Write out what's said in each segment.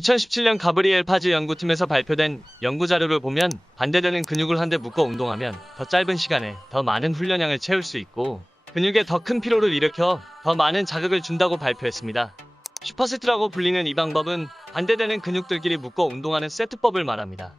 2017년 가브리엘 파즈 연구팀에서 발표된 연구 자료를 보면 반대되는 근육을 한데 묶어 운동하면 더 짧은 시간에 더 많은 훈련량을 채울 수 있고 근육에 더 큰 피로를 일으켜 더 많은 자극을 준다고 발표했습니다. 슈퍼세트라고 불리는 이 방법은 반대되는 근육들끼리 묶어 운동하는 세트법을 말합니다.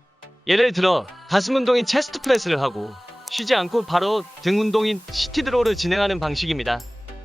예를 들어 가슴 운동인 체스트 프레스를 하고 쉬지 않고 바로 등 운동인 시티드로우를 진행하는 방식입니다.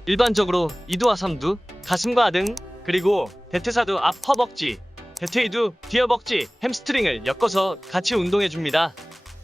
일반적으로 2두와 3두, 가슴과 등, 그리고 대퇴사두 앞 허벅지, 대퇴이두 뒤 허벅지, 햄스트링을 엮어서 같이 운동해 줍니다.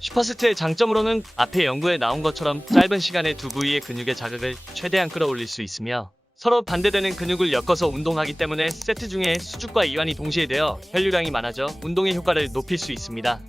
슈퍼세트의 장점으로는 앞에 연구에 나온 것처럼 짧은 시간에 두 부위의 근육의 자극을 최대한 끌어올릴 수 있으며 서로 반대되는 근육을 엮어서 운동하기 때문에 세트 중에 수축과 이완이 동시에 되어 혈류량이 많아져 운동의 효과를 높일 수 있습니다.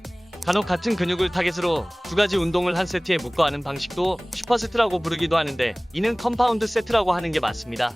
간혹 같은 근육을 타겟으로 두 가지 운동을 한 세트에 묶어 하는 방식도 슈퍼세트라고 부르기도 하는데 이는 컴파운드 세트라고 하는 게 맞습니다.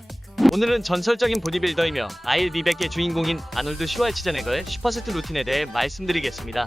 오늘은 전설적인 보디빌더이며 아일 비백의 주인공인 아놀드 슈왈츠제네거의 슈퍼세트 루틴에 대해 말씀드리겠습니다.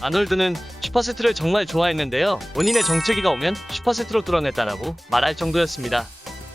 아놀드는 슈퍼세트를 정말 좋아했는데요. 본인의 정체기가 오면 슈퍼세트로 뚫어냈다라고 말할 정도였습니다.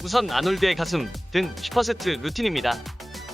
우선 아놀드의 가슴, 등 슈퍼세트 루틴입니다.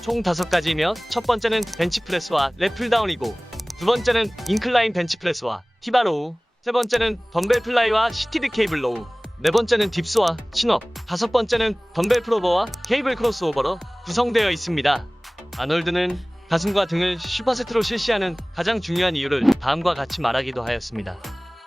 총 5가지이며 첫 번째는 벤치프레스와 랩풀다운이고 두 번째는 인클라인 벤치프레스와 티바로우 세 번째는 덤벨 플라이와 시티드 케이블 로우 네 번째는 딥스와 친업 다섯 번째는 덤벨 프로버와 케이블 크로스오버로 구성되어 있습니다. 아놀드는 가슴과 등을 슈퍼세트로 실시하는 가장 중요한 이유를 다음과 같이 말하기도 하였습니다.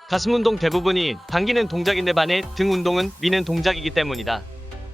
가슴 운동 대부분이 당기는 동작인데 반해 등 운동은 미는 동작이기 때문이다.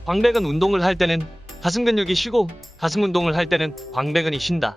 광배근 운동을 할 때는 가슴 근육이 쉬고 가슴 운동을 할 때는 광배근이 쉰다.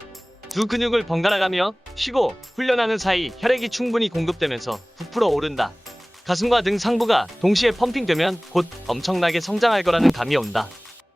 두 근육을 번갈아 가며 쉬고 훈련하는 사이 혈액이 충분히 공급되면서 부풀어 오른다. 가슴과 등 상부가 동시에 펌핑되면 곧 엄청나게 성장할 거라는 감이 온다.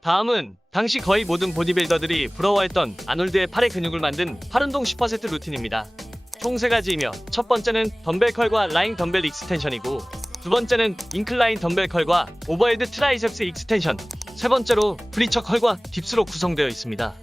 다음은 당시 거의 모든 보디빌더들이 부러워했던 아놀드의 팔의 근육을 만든 팔운동 슈퍼세트 루틴입니다. 총 세 가지이며 첫 번째는 덤벨 컬과 라잉 덤벨 익스텐션이고 두 번째는 인클라인 덤벨 컬과 오버헤드 트라이셉스 익스텐션 세 번째로 프리처 컬과 딥스로 구성되어 있습니다.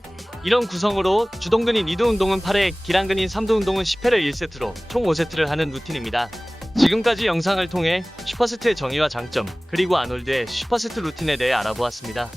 이런 구성으로 주동근인 2두 운동은 8회, 기랑근인 3두 운동은 10회를 1세트로 총 5세트를 하는 루틴입니다. 지금까지 영상을 통해 슈퍼세트의 정의와 장점, 그리고 아놀드의 슈퍼세트 루틴에 대해 알아보았습니다.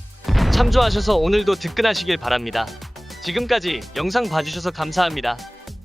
참조하셔서 오늘도 득근하시길 바랍니다. 지금까지 영상 봐주셔서 감사합니다.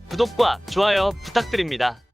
구독과 좋아요 부탁드립니다.